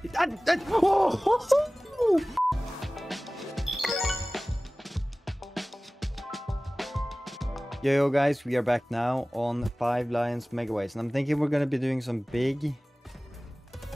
Oh, Yo, yo, guys, we are back now on Five Lions Megaways, and I'm thinking we're gonna be doing some big,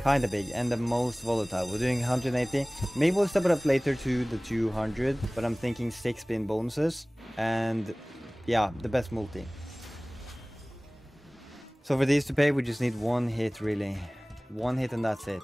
kinda big, and the most volatile. We're doing 180. Maybe we'll step it up later to the 200, but I'm thinking six spin bonuses, and yeah, the best multi. So for these to pay, we just need one hit, really. One hit and that's it.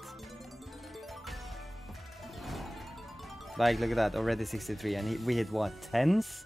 Like, look at that, already 63, and he, we hit what, 10s?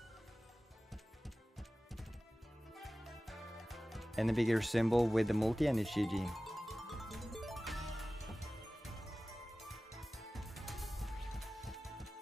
And a bigger symbol with the multi and it's GG.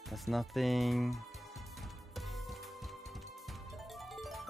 That's nothing.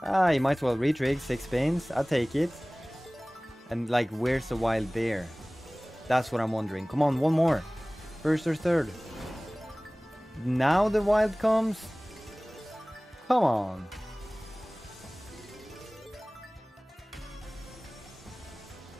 Ah, you might as well retrig, six pins, I'll take it. And like, where's the wild there? That's what I'm wondering. Come on, one more. First or third. Now the wild comes? Come on.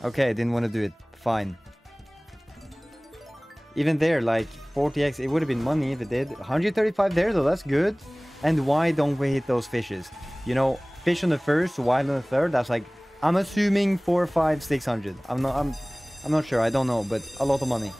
Okay, I didn't want to do it. Fine. Even there, like 40x, it would have been money if it did. 135 there though, that's good. And why don't we hit those fishes? You know, fish on the first, wild on the third, that's like, I'm assuming four, five, six hundred. I'm not, I'm, I'm not sure, I don't know, but a lot of money.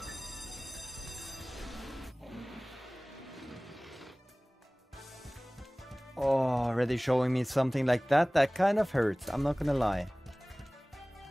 Oh, already showing me something like that, that kind of hurts, I'm not gonna lie.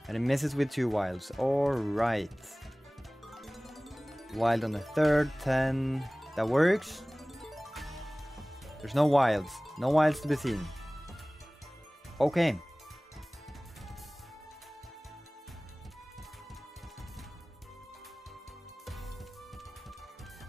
And it misses with two wilds. Alright. Wild on the third, 10. That works. There's no wilds. No wilds to be seen. Okay.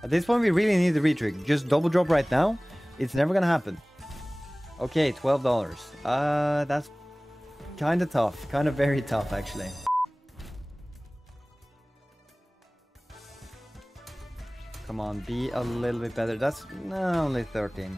At this point, we really need the retrig. Just double drop right now. It's never gonna happen. Okay, $12. Uh, that's kind of tough. Kind of very tough, actually. Come on, be a little bit better. That's no, only 13.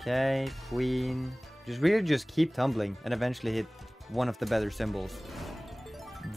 Okay, queen. Just really just keep tumbling and eventually hit one of the better symbols.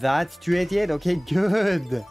That's 288. Okay, good.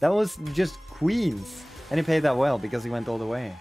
That was just queens. And he paid that well because he went all the way.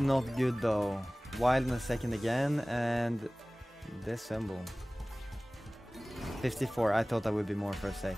Not good though. Wild in a second again and this symbol. 54. I thought that would be more for a sec.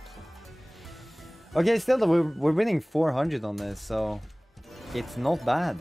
Okay, still though, we're, we're winning 400 on this, so it's not bad.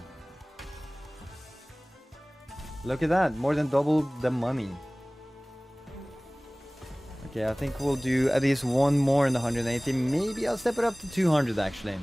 Look at that, more than double the money. Okay, I think we'll do at least one more in the 180. Maybe I'll step it up to 200 actually.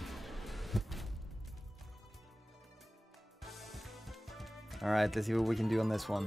Alright, let's see what we can do on this one.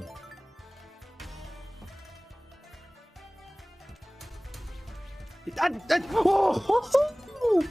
Oh,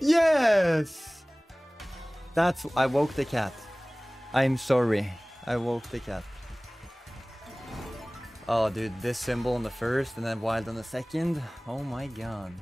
yes! That's... I woke the cat. I'm sorry. I woke the cat. Oh, dude, this symbol on the first and then wild on the second. Oh my god.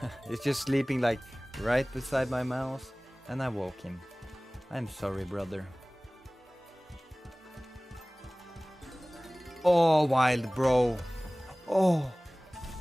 it's just sleeping like right beside my mouse and I woke him. I'm sorry, brother. Oh, wild, bro. Oh,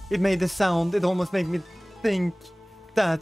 it made the sound. It almost made me think that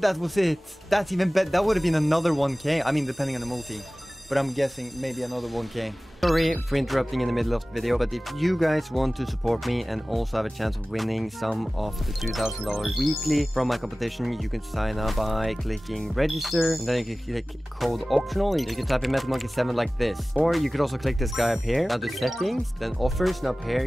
that was it. That's even better. That would have been another 1k. I mean, depending on the multi. But I'm guessing maybe another 1k. Sorry for interrupting in the middle of the video, but if you guys want to support me and also have a chance of winning some of the $2,000 weekly from my competition, you can sign up by clicking register and then you can click code optional. You can type in MetalMonkey7 like this. Or you could also click this guy up here. Now the settings, then offers, now up here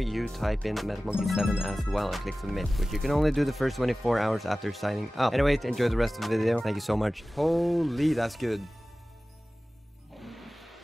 you type in MetalMonkey7 as well and click submit, which you can only do the first 24 hours after signing up. Anyway, enjoy the rest of the video. Thank you so much. Holy, that's good.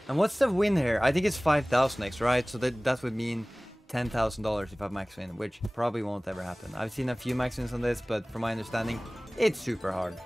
And what's the win here? I think it's 5,000x, right? So that, that would mean $10,000 if I max win, which probably won't ever happen. I've seen a few max wins on this, but from my understanding, it's super hard.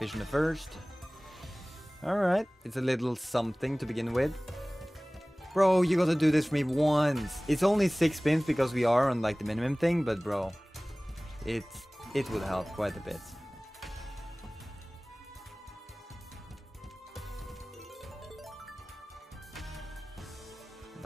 Fish in the first. Alright, it's a little something to begin with. Bro, you gotta do this for me once. It's only 6 spins because we are on like the minimum thing, but bro, it, it would help quite a bit.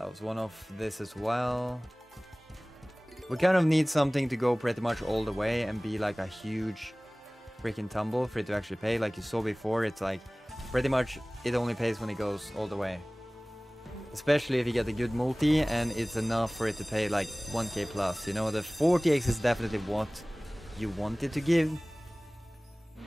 Was one of this as well. We kind of need something to go pretty much all the way and be like a huge freaking tumble for it to actually pay. Like you saw before, it's like pretty much it only pays when it goes all the way. Especially if you get a good multi and it's enough for it to pay like 1k plus. You know, the 40x is definitely what you wanted to give.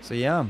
So yeah.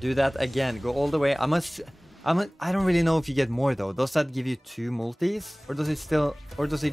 Do that again. Go all the way. I must... I'm I don't really know if you get more though. Does that give you two multis? Or does it still... Or does it...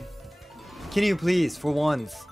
Can you please, for once?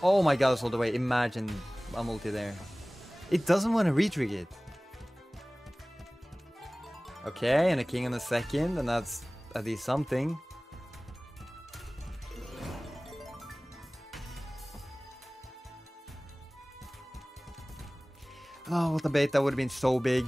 Oh my god, it's all the way. Imagine a multi there. It doesn't want to retrig it. Okay, and a king on the second, and that's at least something. Oh, what a bait, that would have been so big.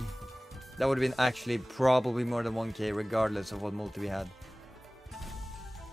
That would have been actually probably more than 1k regardless of what multi we had.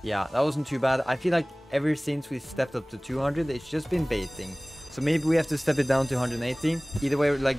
Yeah, that wasn't too bad. I feel like ever since we stepped up to 200, it's just been baiting. So maybe we have to step it down to 180. Either way, like,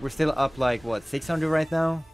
we're still up like, what, 600 right now?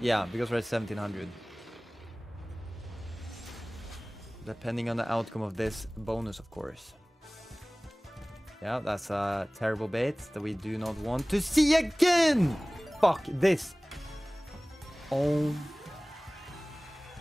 Yeah, because we're at 1700. Depending on the outcome of this bonus, of course. Yeah, that's a terrible bait that we do not want to see again! Fuck this! Oh.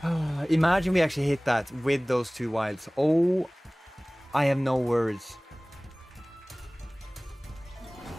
Ah, imagine we actually hit that with those two wilds. Oh, I have no words.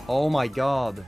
Oh my god.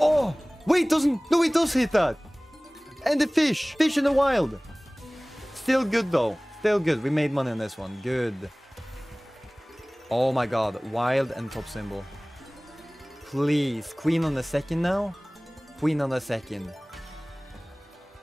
Oh! Wait, doesn't... No, it does hit that! And the fish! Fish in the wild! Still good though. Still good. We made money on this one. Good. Oh my god. Wild and top symbol. Please. Queen on the second now? Queen on the second.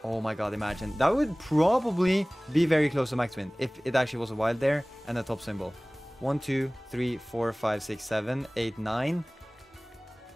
Oh my god, imagine. That would probably be very close to max win if it actually was a wild there and a top symbol. 1, 2, 3, 4, 5, 6, 7, 8, 9.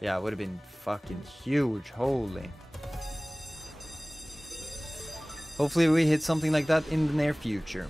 Yeah, it would have been fucking huge. Holy. Hopefully we hit something like that in the near future.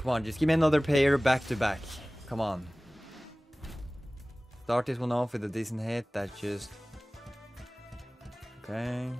Come on, just give me another pair back to back. Come on. Start this one off with a decent hit that just... Okay.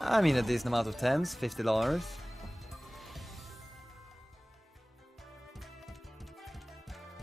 I mean a decent amount of tens, $50.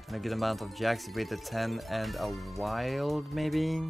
And a good amount of jacks with a 10 and a wild, maybe?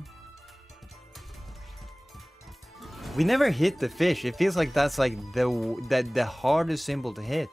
We never hit the fish. It feels like that's like the that the hardest symbol to hit.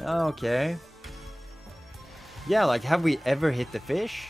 Okay. Yeah, like have we ever hit the fish?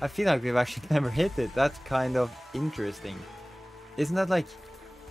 I feel like we've actually never hit it. That's kind of interesting. Isn't that like...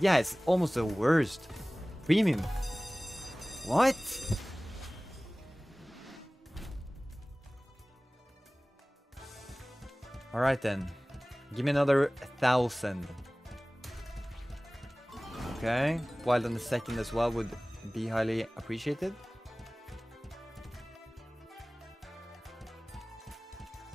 Yeah, it's almost the worst. Premium. What? Alright then. Give me another thousand. Okay. Wild on the second as well would be highly appreciated.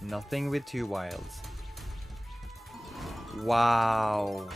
Nothing with two wilds. Wow.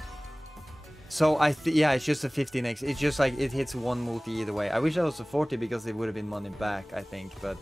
So I yeah, it's just a 15x. It's just like it hits one multi either way. I wish I was a 40 because it would have been money back, I think, but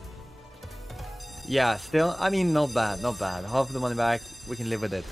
yeah, still, I mean, not bad, not bad. Half the money back, we can live with it.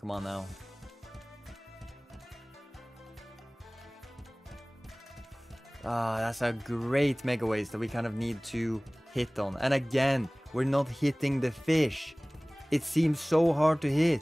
Come on now. Ah, that's a great Megaways that we kind of need to hit on. And again, we're not hitting the fish. It seems so hard to hit.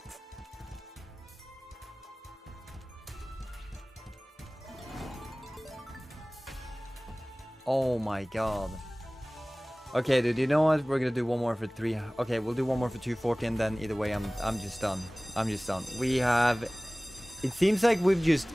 Oh my god. Okay, dude, you know what? We're gonna do one more for three. Okay, we'll do one more for 240 and then either way, I'm I'm just done. I'm just done. We have... It seems like we've just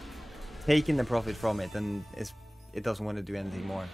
taken the profit from it and it's, it doesn't want to do anything more.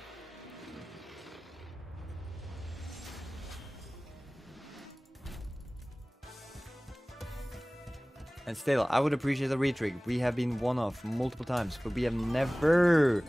And still, I would appreciate a retrig. We have been one off multiple times, but we have never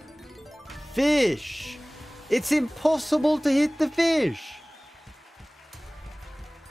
fish! It's impossible to hit the fish!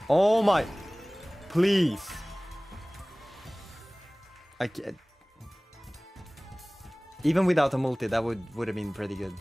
Oh my... Please. I can't... Even without a multi, that would, would have been pretty good.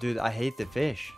Dude, I hate the fish.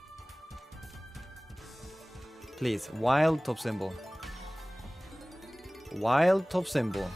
Please, wild top symbol. Wild top symbol.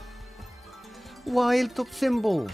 Wild top symbol.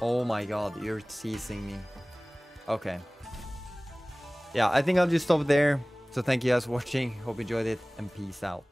Oh my god, you're teasing me. Okay. Yeah, I think I'll just stop there. So thank you guys for watching. Hope you enjoyed it and peace out.